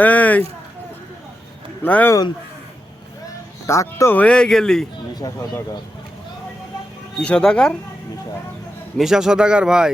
এই নয়ন ডাক তো হয়েই গেলি। কি সদাগার? মিশা সদাগার ভাই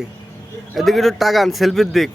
এদিকে একটু টাকান সেলফির দিক।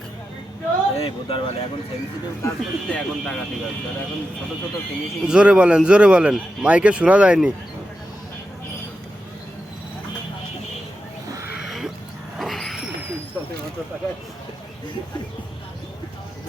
জোরে বলেন জোরে বলেন মাইকে শোনা যায়নি।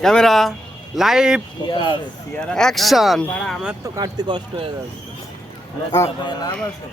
ক্যামেরা। Live Action! আমার তো কাটতে কষ্ট হয়ে যাচ্ছে। আ- লাভ আছে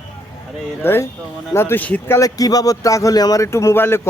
আরে এরা দেই? তো না তুই শীতকালে কি বাবদ ট্রাক হলি? আমার একটু মোবাইলে ক।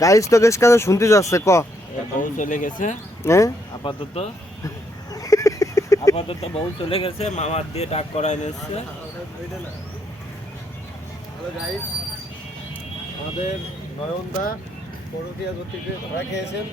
গাইস তো গেছ কাছে শুনতে যাচ্ছে ক। বউ চলে গেছে। হ্যাঁ আপাতত। আপাতত বউ চলে গেছে মামার দিয়ে টাক করাই নিচ্ছে। হ্যালো গাইস আমাদের নয়নদা পরকিয়া গতিকে ধরা খেয়েছেন।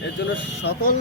এর জন্য সকল